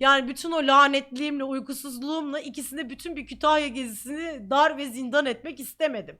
Yani bütün o lanetliğimle, uykusuzluğumla ikisine bütün bir Kütahya gezisini dar ve zindan etmek istemedim.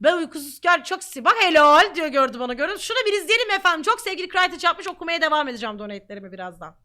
Ben uykusuzken çok si bak helal diyor gördü bana gördüm. Şunu bir izleyelim efendim. Çok sevgili Crytek yapmış okumaya devam edeceğim donate'lerimi birazdan.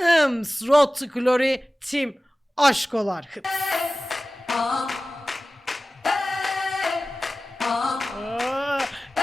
Ims, Road to Glory, Team, Aşkolar. Aa,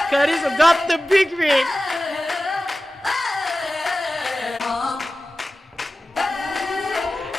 Karizma got the big win.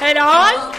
Helal.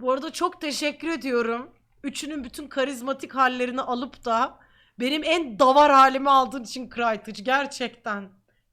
Bu arada çok teşekkür ediyorum. Üçünün bütün karizmatik hallerini alıp da benim en davar halimi aldığın için Kraytıç. Gerçekten.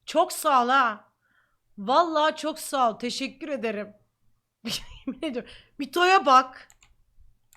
Çok sağ ol ha. Vallahi çok sağ ol. Teşekkür ederim. Yemin ediyorum. Mito'ya bak.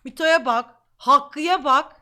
Mito'ya bak. Hakkı'ya bak.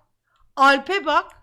Alp'e bak.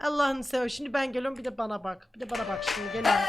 Allah'ını sever. Şimdi ben geliyorum bir de bana bak. Bir de bana bak şimdi geliyorum.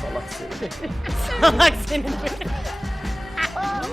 Salak seni. Salak senin.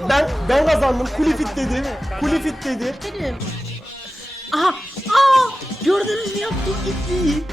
Ben ben kazandım. Kulifit dedi. Kulifit dedi. Benim. Aha. Aa. Gördünüz mü yaptım itliği.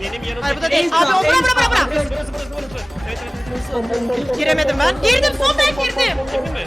Benim yanımda. Hayır bu da değil. Abi o bura bura bura bura. Burası burası burası burası. Evet evet. Giremedim ben. Girdim son ben girdim. Girdin mi?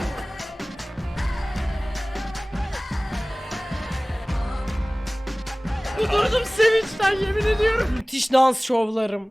Kudurdum sevinçten yemin ediyorum. Müthiş dans şovlarım.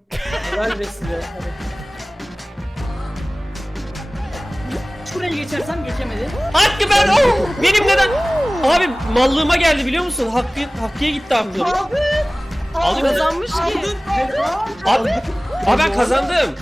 Helal be size. Şuraya geçersem geçemedi. Hakkı ben oh! Benim neden? Abi mallığıma geldi biliyor musun? Hakkı Hakkı'ya gitti aklım. Aldım. Kazanmış ki. Abi, abi ben kazandım.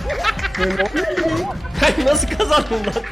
Ben nasıl kazandım lan?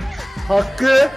Hakkı.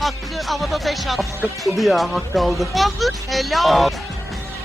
Hakkı havada deş attı. Hakkı aldı ya. Hakkı aldı. Aldı. Helal.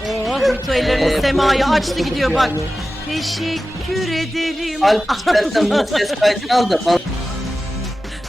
Oh Mito ellerini Ee, semaya açtı gidiyor bak. yani. Teşekkür ederim. Alp istersen bunu ses kaydını al da.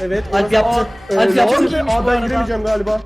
Evet. Alp yaptı. Alp yaptı. Aa ben giremeyeceğim galiba.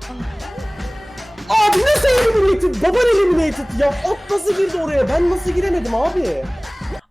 Abi nasıl eliminated? Baban eliminated ya. At nasıl girdi oraya? Ben nasıl giremedim abi?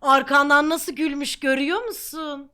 Arkandan nasıl gülmüş görüyor musun?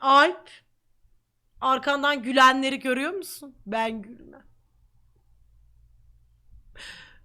Alp. Arkandan gülenleri görüyor musun? Ben gülmem.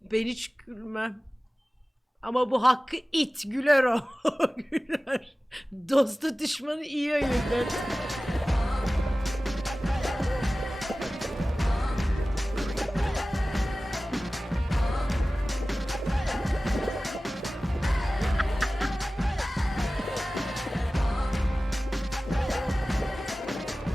Ben hiç gülmem. Ama bu hakkı it güler o. güler. Dostu düşmanı iyi ayırır.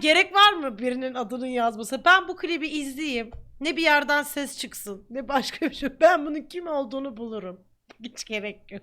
Gerek var mı birinin adının yazması? Ben bu klibi izleyeyim. Ne bir yerden ses çıksın, ne başka bir şey. Ben bunun kim olduğunu bulurum. Hiç gerek yok.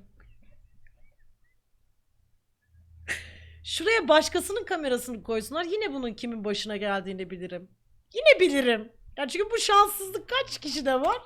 Şuraya başkasının kamerasını koysunlar. Yine bunun kimin başına geldiğini bilirim. Yine bilirim. Yani çünkü bu şanssızlık kaç kişide var?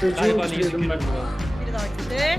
Çocuğu Galiba ne uçurdum ben. Bir dahakine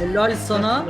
Helal sana.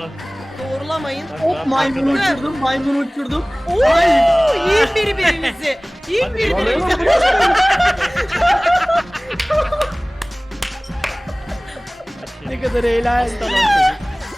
doğrulamayın. Hop maymun uçurdum, maymun uçurdum. Oo, yiyin birbirinizi. Yiyin birbirinizi. ne kadar eğlenceli.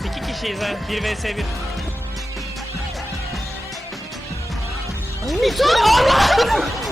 İki kişiyiz ha. 1 vs 1.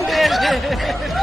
Ne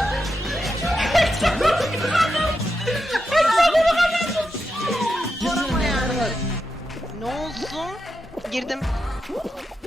Girdim.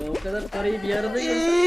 Ya o kadar parayı bir arada. Ee.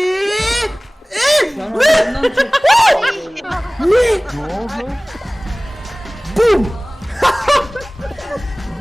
Bum!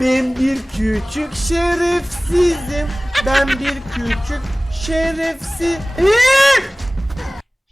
ben bir küçük şerefsizim. Ben bir küçük şerefsiz.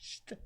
İşte.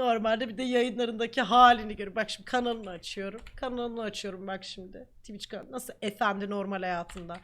Normalde bir de yayınlarındaki halini gör. Bak şimdi kanalını açıyorum. Kanalını açıyorum bak şimdi. Twitch kanalı. Nasıl efendi normal hayatında.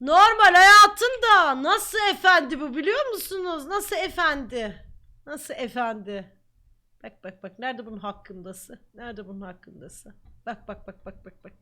Normal hayatında nasıl efendi bu biliyor musunuz? Nasıl efendi? Nasıl efendi? Bak bak bak nerede bunun hakkındası? Nerede bunun hakkındası? Bak bak bak bak bak bak.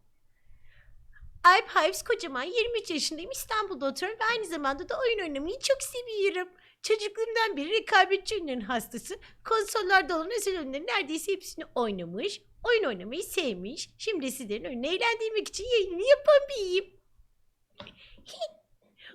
Alp Hives kocaman 23 yaşındayım. İstanbul'da oturuyorum ve aynı zamanda da oyun oynamayı çok seviyorum. Çocukluğumdan beri rekabetçi oyunların hastası. Konsollarda olan özel oyunların neredeyse hepsini oynamış. Oyun oynamayı sevmiş. Şimdi sizlerin önüne eğlendirmek için yayını yapan biriyim.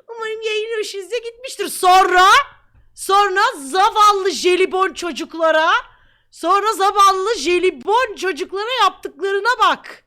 Umarım yayın hoşunuza gitmiştir. Sonra, sonra zavallı jelibon çocuklara, sonra zavallı jelibon çocuklara yaptıklarına bak.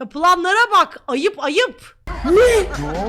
Yapılanlara bak. Ayıp ayıp.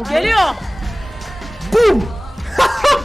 Geliyor. Bum!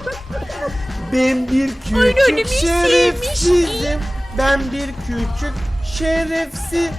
ben bir küçük şerefsizim. Ben bir küçük şerefsiz.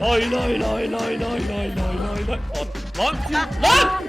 Lay lay lay lay lay lay lay lay lay. At- Lan lan!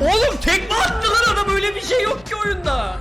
Oğlum tekme attı lan adam öyle bir şey yok ki oyunda.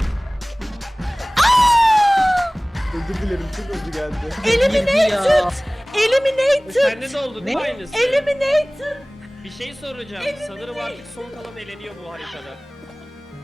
Özür dilerim çok özür geldi. Eliminated. Eliminated. Sende de oldu değil mi aynısı? Eliminated. Bir şey soracağım. Sanırım artık son kalan eleniyor bu haritada.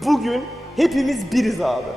Bugün hepimiz biriz abi.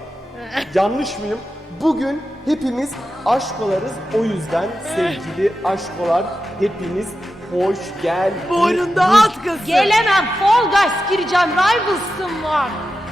Yanlış mıyım? Bugün hepimiz aşkolarız. O yüzden sevgili aşkolar hepiniz hoş geldiniz. Boynunda at kızı. Gelemem. Fall Guys gireceğim. Rivals'ım var.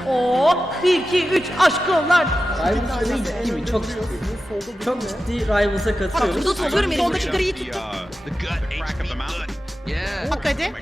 Oo, 1 2 3 aşklar. Rivals öyle ciddi mi? Çok ciddi. Çok ciddi Rivals'a katılıyoruz. Burada tutuyorum elimdeki griyi The, tuttum. Bak hadi.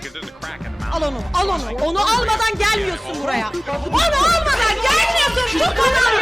Al onu, al onu. Onu almadan gelmiyorsun buraya. Onu almadan gelmiyorsun. Bu kadar.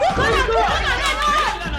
Bu kadar, bu kadar.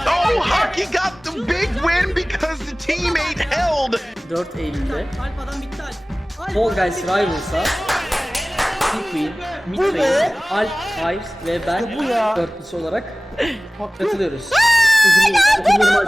Oh, Hockey got the big win because the teammate held. 4 Eylül'de Alp adam bitti Alp. Fall Guys Rivals'a Queen, Midway, Alp, Ives ve ben dörtlüsü olarak katılıyoruz. Üzümlü- üzümlü maç.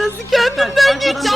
Nasıl kendimden geçti?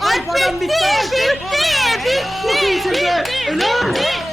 Alp, Alp bitti, bitti, bitti, bitti.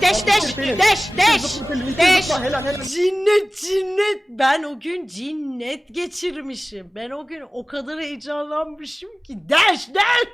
Deş, deş, deş, deş, deş. Helal helal. Cinnet, cinnet. Ben o gün cinnet geçirmişim. Ben o gün o kadar heyecanlanmışım ki. Deş, deş.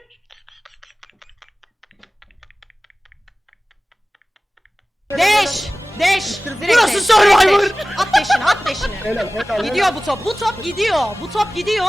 Deş, deş. Burası deş, Survivor. deş. At deşini, at deşini. Helal helal. Gidiyor bu top. Bu top gidiyor. Bu top gidiyor.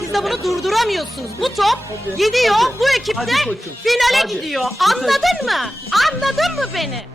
Siz de bunu durduramıyorsunuz. Bu top gidiyor. Bu ekip Hadi de koçum. finale Hadi. gidiyor. Anladın mı? Anladın mı beni?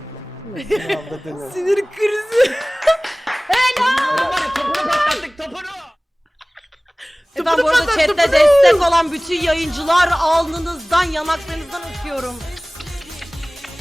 helal. Sinir krizi. Topunu patlattık topunu. Efendim bu arada chatte destek olan bütün yayıncılar alnınızdan, yanaklarınızdan öpüyorum.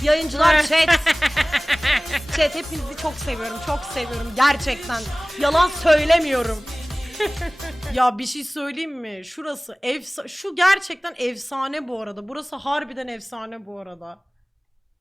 Yayıncılar, chat. chat hepinizi çok seviyorum, çok seviyorum gerçekten. Yalan söylemiyorum. Ya bir şey söyleyeyim mi? Şurası efsa şu gerçekten efsane bu arada. Burası harbiden efsane bu arada.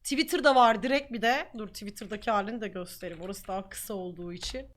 Twitter'da var direkt bir de. Dur Twitter'daki halini de göstereyim. Orası daha kısa olduğu için.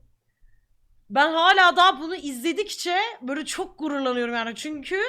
Ben hala daha bunu izledikçe böyle çok gururlanıyorum yani. Çünkü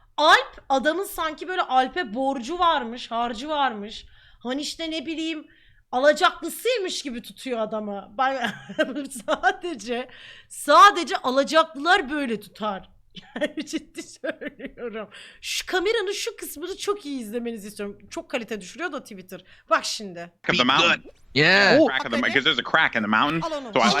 Alp adamın sanki böyle Alp'e borcu varmış, harcı varmış. Hani işte ne bileyim alacaklısıymış gibi tutuyor adamı. Ben sadece sadece alacaklılar böyle tutar. Yani ciddi söylüyorum. Şu kameranın şu kısmını çok iyi izlemenizi istiyorum. Çok kalite düşürüyor da Twitter. Bak şimdi. Crack of the mountain. Yeah. Crack of the because there's a crack in the mountain. Al onu. So I like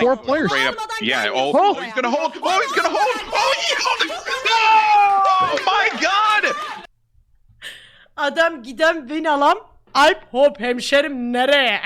Four players. straight up. Almadan Yeah. gelmiyorsun Oh, oh, buraya. he's gonna hold. Oh, he's gonna hold. Oh, he Oh my God. Adam giden beni alam. Alp hop hemşerim nereye?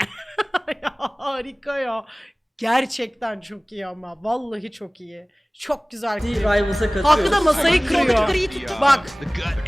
ya, harika ya. Gerçekten çok iyi ama. Vallahi çok iyi. Çok güzel. Rivals'a katılıyoruz. Hakkı da masayı kırıyor. The, uh, Bak.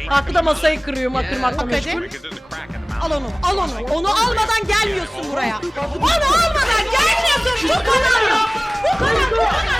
Hakkı da masayı kırıyor. Makırmakla Hadi. meşgul. Because there's a crack in the Al onu, al onu. Onu almadan gelmiyorsun buraya. Onu almadan gelmiyorsun. Bu kadar ya. Bu kadar, bu kadar.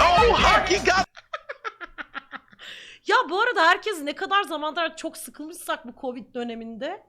Oh, got Ya bu arada herkes ne kadar zamandır çok sıkılmışsak bu Covid döneminde.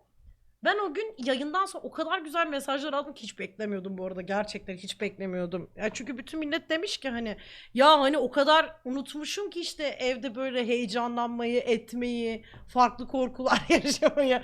Ben o gün yayından sonra o kadar güzel mesajlar aldım ki hiç beklemiyordum bu arada. Gerçekten hiç beklemiyordum. Ya çünkü bütün millet demiş ki hani ya hani o kadar unutmuşum ki işte evde böyle heyecanlanmayı, etmeyi, farklı korkular yaşamayı.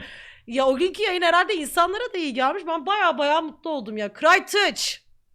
Ya o günkü yayın herhalde insanlara da iyi gelmiş. Ben baya baya mutlu oldum ya. Crytuch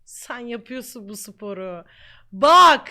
sen yapıyorsun bu sporu. Bak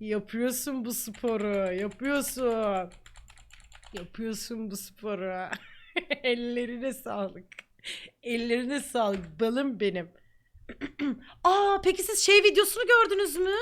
Yapıyorsun bu sporu. Yapıyorsun. Yapıyorsun bu sporu. Ellerine sağlık. Ellerine sağlık. Balım benim. Aa peki siz şey videosunu gördünüz mü?